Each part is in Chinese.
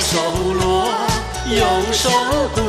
手锣，右手鼓，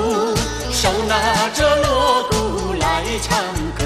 手拿着锣鼓来唱歌。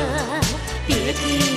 别的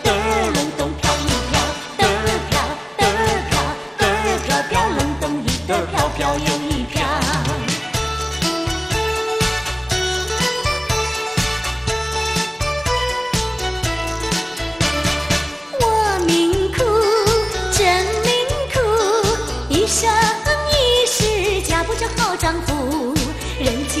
着好丈夫，人家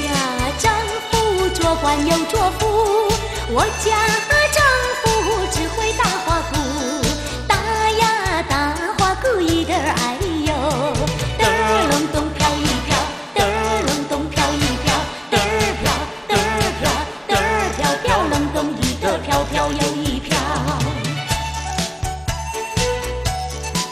丈夫做官又做富，我家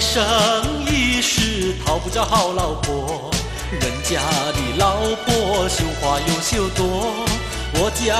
生一世讨不着好老婆。人家的老婆绣花又绣多，我家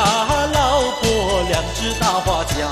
老婆两只大花轿，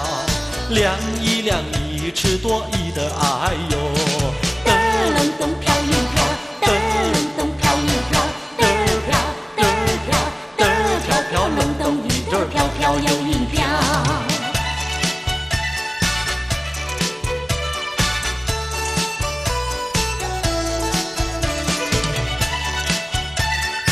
量一量一尺多一的哎呦。